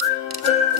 Música